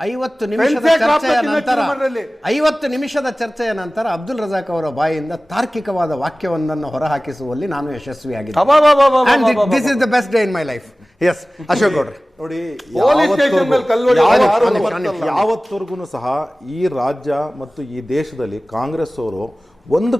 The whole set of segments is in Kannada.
ಐವತ್ತು ನಿಮಿಷದ ಚರ್ಚೆಯ ನಂತರ. ಐವತ್ತು ನಿಮಿಷದ ಚರ್ಚೆಯ ನಂತರ ಅಬ್ದುಲ್ ರಜಾಕ್ ಅವರ ಬಾಯಿಂದ ತಾರ್ಕಿಕವಾದ ವಾಕ್ಯವೊಂದನ್ನು ಹೊರಹಾಕಿಸುವಲ್ಲಿ ನಾನು ಯಶಸ್ವಿಯಾಗಿದ್ದೆ. This is the best day in my life yes Ashok ಗೌಡ್ರೆ ನೋಡಿ. ಯಾವತ್ತವರೆಗೂ ಸಹ ಈ ರಾಜ್ಯ ಮತ್ತು ಈ ದೇಶದಲ್ಲಿ ಕಾಂಗ್ರೆಸ್ ಅವರು ಒಂದು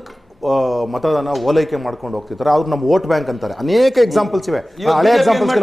ಮತದಾನ ಓಲೈಕೆ ಮಾಡ್ಕೊಂಡು ಹೋಗ್ತಿದ್ದಾರೆ. ಅವ್ರು ನಮ್ಮ ವೋಟ್ ಬ್ಯಾಂಕ್ ಅಂತಾರೆ. ಅನೇಕ ಎಕ್ಸಾಂಪಲ್ಸ್ ಇವೆ. ಹಳೆ ಎಕ್ಸಾಂಪಲ್ಸ್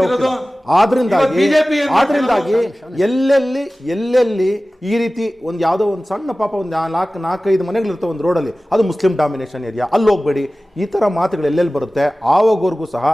ಆದ್ರಿಂದಾಗಿ ಆದ್ರಿಂದಾಗಿ ಎಲ್ಲೆಲ್ಲಿ ಎಲ್ಲೆಲ್ಲಿ ಈ ರೀತಿ ಒಂದು ಯಾವುದೋ ಒಂದು ಸಣ್ಣ ಪಾಪ ಒಂದು ನಾಲ್ಕು ನಾಲ್ಕೈದು ಮನೆಗಳಿರ್ತವೆ ಒಂದು ರೋಡಲ್ಲಿ ಅದು ಮುಸ್ಲಿಂ ಡಾಮಿನೇಷನ್ ಏರಿಯಾ ಅಲ್ಲಿ ಹೋಗ್ಬೇಡಿ. ಈ ಥರ ಮಾತುಗಳು ಎಲ್ಲೆಲ್ಲಿ ಬರುತ್ತೆ? ಆವಾಗವರೆಗೂ ಸಹ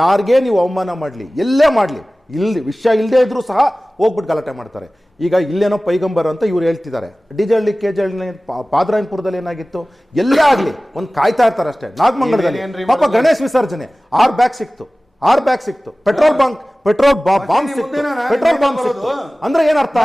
ಯಾರಿಗೇ ನೀವು ಅವಮಾನ ಮಾಡಲಿ? ಎಲ್ಲೇ ಮಾಡಲಿ. ಇಲ್ಲಿ ವಿಷಯ ಇಲ್ಲದೆ ಇದ್ರೂ ಸಹ ಹೋಗ್ಬಿಟ್ಟು ಗಲಾಟೆ ಮಾಡ್ತಾರೆ. ಈಗ ಇಲ್ಲೇನೋ ಪೈಗಂಬರ್ ಅಂತ ಇವ್ರು ಹೇಳ್ತಿದ್ದಾರೆ. ಡಿಜಳ್ಳಿ ಕೆಜಳ್ಳಿ ಪಾದರಾಯನಪುರದಲ್ಲಿ ಏನಾಗಿತ್ತು? ಎಲ್ಲೇ ಆಗಲಿ ಒಂದು ಕಾಯ್ತಾ ಇರ್ತಾರೆ ಅಷ್ಟೇ. ನಾಗಮಂಗಲದಲ್ಲಿ. ಪಾಪ ಗಣೇಶ್ ವಿಸರ್ಜನೆ. ಆರ್ ಬ್ಯಾಗ್ ಸಿಕ್ತು. ಆರ್ ಬ್ಯಾಗ್ ಸಿಕ್ತು. ಪೆಟ್ರೋಲ್ ಬಂಕ್ ಪೆಟ್ರೋಲ್ ಬಾಂಬ್ ಸಿಕ್ತು. ಪೆಟ್ರೋಲ್ ಬಾಂಬ್ ಸಿಕ್ತು. ಅಂದ್ರೆ ಏನರ್ಥ?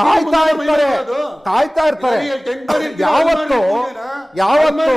ಕಾಯ್ತಾ ಇರ್ತಾರೆ. ಕಾಯ್ತಾ ಇರ್ತಾರೆ. ಯಾವತ್ತು ಯಾವತ್ತು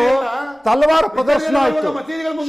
ತಲವಾರು ಪ್ರದರ್ಶನ ಆಯ್ತು.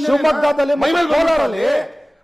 ಶಿವಮೊಗ್ಗದಲ್ಲಿ ಮೈಮೇಲೆ ಕೋಲಾರಲ್ಲಿ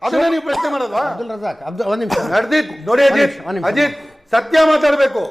ಅದನ್ನ ನೀವು ಪ್ರಶ್ನೆ ಮಾಡೋದಾ ಅಬ್ದುಲ್ ರಜಾಕ್ ಅಬ್ದುಲ್ ಒಂದು ನಿಮಿಷ. ಅಜಿತ್ ನೋಡಿ ಅಜಿತ್. ಅಜಿತ್ ಸತ್ಯ ಮಾತಾಡ್ಬೇಕು.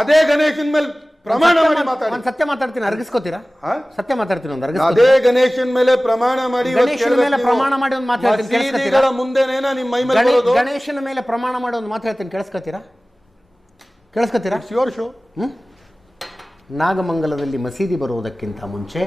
ಅದೇ ಗಣೇಶನ್ ಮೇಲೆ ಪ್ರಮಾಣ ಮಾಡಿ ಮಾತಾಡಿ ಒಂದು ಸತ್ಯ ಮಾತಾಡ್ತೀನಿ ಅರ್ಗಿಸ್ಕೋತೀರಾ? ಸತ್ಯ ಮಾತಾಡ್ತೀನಿ ಒಂದು ಅದೇ ಅರ್ಗಿಸ್ಕೋತೀರಾ ಗಣೇಶನ್ ಮೇಲೆ ಪ್ರಮಾಣ ಮಾಡಿ ಗಣೇಶನ ಮೇಲೆ ಪ್ರಮಾಣ ಮಾಡಿ ಒಂದು ಮಾತಾಡ್ತೀನಿ ಕೇಳಿಸ್ಕೊತೀರಾ? ಮುಂದೆನೇನಾ ನಿಮ್ಮ ಮೈ ಮೇಲೆ ಬರೋದು. ಗಣೇಶನ ಮೇಲೆ ಪ್ರಮಾಣ ಮಾಡಿ ಒಂದು ಮಾತಾಡ್ತೀನಿ ಕೇಳಿಸ್ಕೊತೀರಾ? ಕೇಳಿಸ್ಕೊತೀರಾ? ಯುವರ್ ಶೋ ನಾಗಮಂಗಲದಲ್ಲಿ ಮಸೀದಿ ಬರುವುದಕ್ಕಿಂತ ಮುಂಚೆ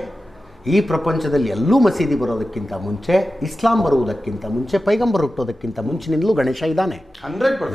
ಈ ಪ್ರಪಂಚದಲ್ಲಿ ಎಲ್ಲೂ ಮಸೀದಿ ಬರೋದಕ್ಕಿಂತ ಮುಂಚೆ ಇಸ್ಲಾಂ ಬರುವುದಕ್ಕಿಂತ ಮುಂಚೆ ಪೈಗಂಬರ್ ಹುಟ್ಟೋದಕ್ಕಿಂತ ಮುಂಚಿನಿಂದಲೂ ಗಣೇಶ ಇದ್ದಾನೆ.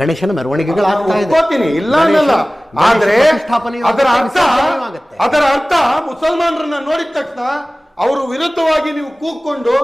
ಗಣೇಶನ ಮೆರವಣಿಗೆಗಳಾಗ್ತಾ ಇದೆ. ಒಪ್ಕೋತೀನಿ ಇಲ್ಲ ಆದ್ರೆ ಅದರ ಅರ್ಥ ಅದರ ಅರ್ಥ ಮುಸಲ್ಮಾನರನ್ನ ನೋಡಿದ ತಕ್ಷಣ ಅವರು ವಿರುದ್ಧವಾಗಿ ನೀವು ಕೂಗ್ಕೊಂಡು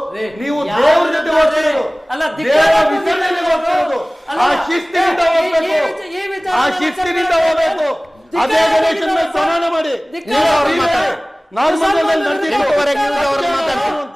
ನೀವು ದೇವರ ಜೊತೆ ವಿರುದ್ಧ ಹೋಗ್ತಿರೋದು ಅಲ್ಲ, ದೇವರ ಧಿಕ್ಕಾರ ವಿಸರ್ಜನೆಗೆ ಹೋಗ್ತಿರೋದು ಆ ಶಿಸ್ತಿನಿಂದ ಹೋಗಬೇಕು ಆ ಶಿಸ್ತಿನಿಂದ ಹೋಗ್ಬೇಕು ಅದೇ ಗಣೇಶನ ಸ್ನಾನ ಮಾಡಿ.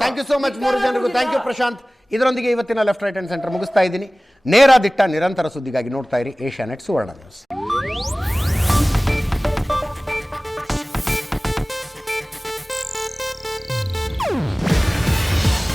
ಥ್ಯಾಂಕ್ ಯು ಸೋ ಮಚ್ ಮೂರು ಜನರಿಗೂ. Thank you Prashanth. ಇದರೊಂದಿಗೆ ಇವತ್ತಿನ ಲೆಫ್ಟ್ ರೈಟ್ ಅಂಡ್ ಸೆಂಟರ್ ಮುಗಿಸ್ತಾ ಇದ್ದೀನಿ. ನೇರ ದಿಟ್ಟ ನಿರಂತರ ಸುದ್ದಿಗಾಗಿ ನೋಡ್ತಾ ಇರಿ ಏಷ್ಯಾ ನೆಟ್ ಸುವರ್ಣ ನ್ಯೂಸ್.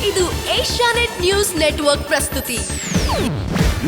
ಇದು ಏಷ್ಯಾನೆಟ್ ನ್ಯೂಸ್ ನೆಟ್ವರ್ಕ್ ಪ್ರಸ್ತುತಿ.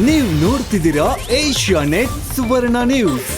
ನೀವು ನೋಡ್ತಿದ್ದೀರಾ ಏಷ್ಯಾ ನೆಟ್ ಸುವರ್ಣ ನ್ಯೂಸ್.